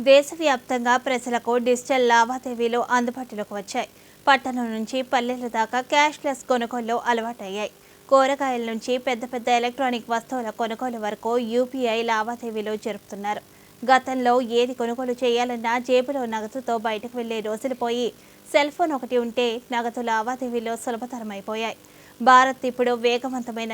దేశవ్యాప్తంగా ప్రజలకు డిజిటల్ లావాదేవీలు అందుబాటులోకి వచ్చాయి. పట్టణం నుంచి పల్లెల దాకా క్యాష్లెస్ కొనుగోళ్ళు అలవాటయ్యాయి. కూరగాయల నుంచి పెద్ద పెద్ద ఎలక్ట్రానిక్ వస్తువుల కొనుగోలు వరకు యూపీఐ లావాదేవీలు జరుపుతున్నారు. గతంలో ఏది కొనుగోలు చేయాలన్నా జేబులో నగదుతో బయటకు వెళ్ళే రోజులు పోయి సెల్ ఫోన్ ఒకటి ఉంటే నగదు లావాదేవీలు సులభతరమైపోయాయి. భారత్ ఇప్పుడు వేగవంతమైన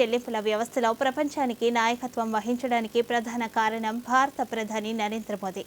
చెల్లింపుల వ్యవస్థలో ప్రపంచానికి నాయకత్వం వహించడానికి ప్రధాన కారణం భారత ప్రధాని నరేంద్ర మోదీ.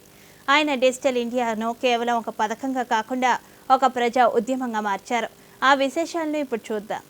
ఆయన డిజిటల్ ఇండియాను కేవలం ఒక పథకంగా కాకుండా ఒక ప్రజా ఉద్యమంగా మార్చారు. ఆ విశేషాలను ఇప్పుడు చూద్దాం.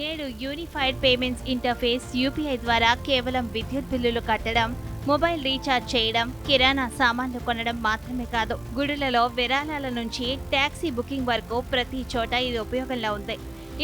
నేడు యూనిఫైడ్ పేమెంట్స్ ఇంటర్ఫేస్ యూపీఐ ద్వారా కేవలం విద్యుత్ బిల్లులు కట్టడం మొబైల్ రీఛార్జ్ చేయడం కిరాణా సామాన్లు కొనడం మాత్రమే కాదు గుడులలో విరాళాల నుంచి ట్యాక్సీ బుకింగ్ వరకు ప్రతి చోట ఇది ఉపయోగంలో ఉంది.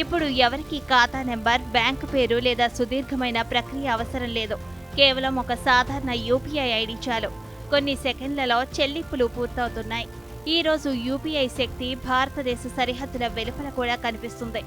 ఇప్పుడు ఎవరికి ఖాతా నెంబర్ బ్యాంకు పేరు లేదా సుదీర్ఘమైన ప్రక్రియ అవసరం లేదు. కేవలం ఒక సాధారణ యూపీఐ ఐడి చాలు. కొన్ని సెకండ్లలో చెల్లింపులు పూర్తవుతున్నాయి. ఈ రోజు యూపీఐ శక్తి భారతదేశ సరిహద్దుల వెలుపల కూడా కనిపిస్తుంది.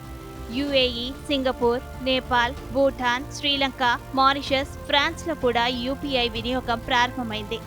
UAE Singapore Nepal Bhutan Sri Lanka Mauritius ఫ్రాన్స్లో కూడా యూపీఐ వినియోగం ప్రారంభమైంది.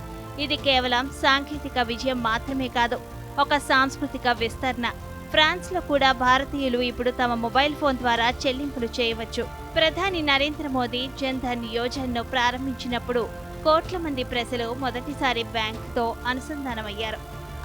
ఇది కేవలం సాంకేతిక విజయం మాత్రమే కాదు ఒక సాంస్కృతిక విస్తరణ. ఫ్రాన్స్లో కూడా భారతీయులు ఇప్పుడు తమ మొబైల్ ఫోన్ ద్వారా చెల్లింపులు చేయవచ్చు. ప్రధాని నరేంద్ర మోదీ జన్ ధన్ యోజనను ప్రారంభించినప్పుడు కోట్ల మంది ప్రజలు మొదటిసారి బ్యాంకుతో అనుసంధానమయ్యారు.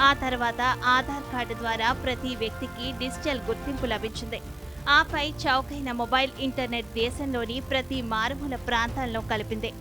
ఆ తర్వాత ఆధార్ కార్డు ద్వారా ప్రతి వ్యక్తికి డిజిటల్ గుర్తింపు లభించింది. ఆపై చౌకైన మొబైల్ ఇంటర్నెట్ దేశంలోని ప్రతి మారుమూల ప్రాంతాల్లో కలిపింది.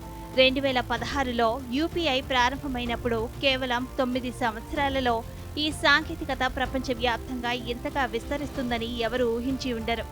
రెండు వేల పదహారులో యూపీఐ ప్రారంభమైనప్పుడు కేవలం తొమ్మిది సంవత్సరాలలో ఈ సాంకేతికత ప్రపంచవ్యాప్తంగా ఇంతగా విస్తరిస్తుందని ఎవరు ఊహించి ఉండరు.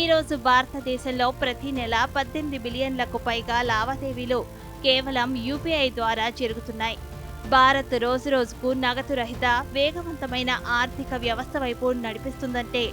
ఈ రోజు భారతదేశంలో ప్రతి నెల పద్దెనిమిది బిలియన్లకు పైగా లావాదేవీలు కేవలం యూపీఐ ద్వారా జరుగుతున్నాయి. భారత్ రోజు రోజుకు నగదు రహిత వేగవంతమైన ఆర్థిక వ్యవస్థ వైపు నడిపిస్తుందంటే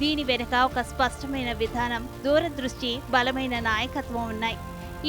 దీని వెనుక ఒక స్పష్టమైన విధానం దూరదృష్టి బలమైన నాయకత్వం ఉన్నాయి.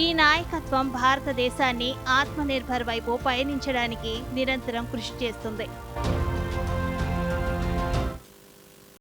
ఈ నాయకత్వం భారతదేశాన్ని ఆత్మనిర్భర్ వైపు పయనించడానికి నిరంతరం కృషి చేస్తుంది.